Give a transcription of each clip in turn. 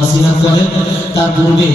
নসিহত করেন তার পূর্বে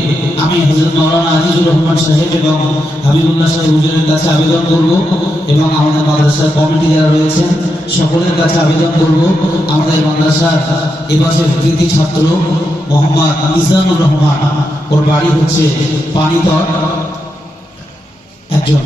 আমি হজরত মৌলানা আজিজুর রহমান সাহেব এবং হাবিবুল্লাহ সাহেব হুজুরের কাছে আবেদন করব এবং আমাদের মাদ্রাসার কমিটি যারা রয়েছেন সকলের কাছে আবেদন করব। আমাদের মাদ্রাসার এবছর কৃতি ছাত্র মোহাম্মদ মিজানুর রহমান। ওর বাড়ি হচ্ছে পানিতট একজন।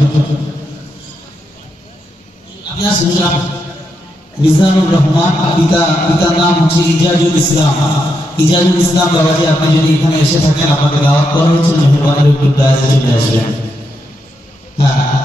মিজানুর রহমান, পিতা পিতার নাম হচ্ছে ইজাজুল ইসলাম। ইজাজুল ইসলাম বাবাজি, আপনি যদি এখানে এসে থাকেন, আপনাকে দাওয়াত করা হচ্ছে মেহরবানের একটু দায়াতে চলে আসবেন। হ্যাঁ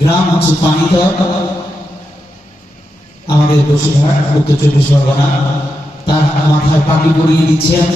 গ্রাম হচ্ছে পানিতট আমাদের বসিরহাট, উত্তর চব্বিশ পরগনা। তার মাথায় পাটি পরিয়ে দিচ্ছেন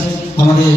আমাদের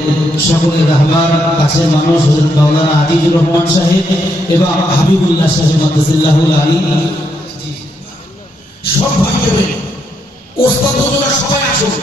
সকলের রাহবার, কাছের মানুষ, হজরত মাওলানা আজিজুর রহমান সাহেব এবং হাবিবুল্লাহ সাহেব মাদ্দাসিল্লাহুল আলী। সব ভাই ওস্তাদ সবাই আসুন।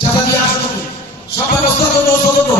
চাচা দিয়ে আসুন। সবাই ওস্তাদ ওজনা ওস্তাদ ওজনা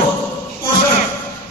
মশাই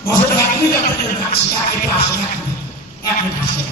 মশাই এক মিনিট আপনাকে ডাকছি এক মিনিট আসেন এক মিনিট এক মিনিট আসেন।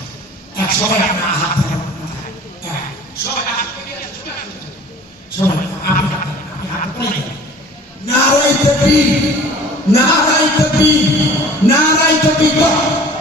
এক সবাই আপনার হাত ধরে সবাই আপনি আপনি হাত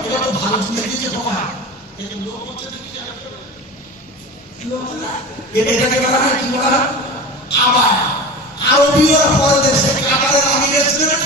এটা তো ভালো জিনিস দিয়েছে বাবা এটা লোক হচ্ছে তো? এটাকে বলা হয়? কি বলা হয়? আবার। আরবীয় পরদেশে কাবারের আমি এসেছিল না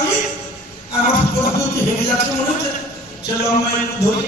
আমি আমার পুরো দুটি হেগে যাচ্ছে মনে হচ্ছে। সে লম্বা ধরি।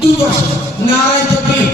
আমরা নারায় তকবীর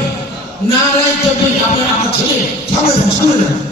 নারায় আপনার আপনার ছেলে। সামনে সামনে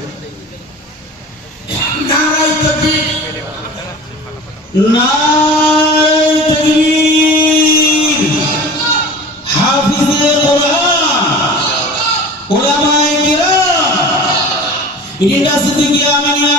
ইউনিভার্সিটি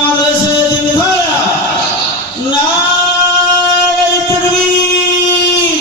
মাদ্রাসা দিনধারা নারায়ে তাকবীর।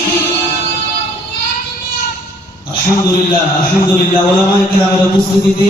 আলহামদুলিল্লাহ আলহামদুলিল্লাহ। ওলামায়ে কিরামের উপস্থিতিতে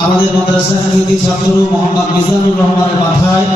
আমাদের মাদ্রাসার কৃতি ছাত্র মোহাম্মদ মিজানুর রহমানের মাথায়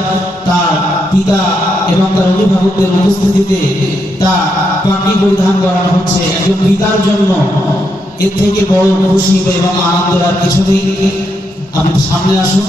তার পিতা এবং তার অভিভাবকদের উপস্থিতিতে তার পাগড়ি পরিধান করানো হচ্ছে। একজন পিতার জন্য এর থেকে বড় খুশি এবং আনন্দ আর কিছু নেই। আপনি সামনে আসুন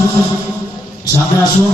সামনে আসুন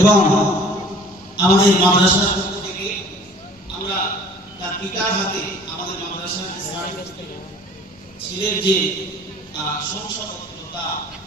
এবং আমাদের মাদ্রাসার পক্ষ থেকে আমরা তার পিতার হাতে আমাদের মাদ্রাসার ছেলের যে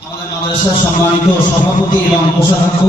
আমাদের মাদ্রাসার সম্মানিত সভাপতি এবং কোষাধ্যক্ষ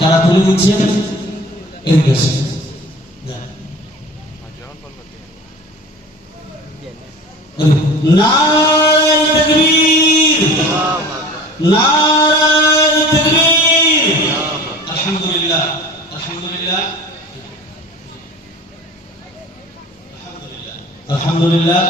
তারা তুলে দিচ্ছেন। আলহামদুলিল্লাহ আলহামদুলিল্লাহ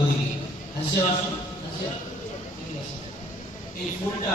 ওদিকে হাসি আসুন হাসি এদিকে আসুন। এই ফুলটা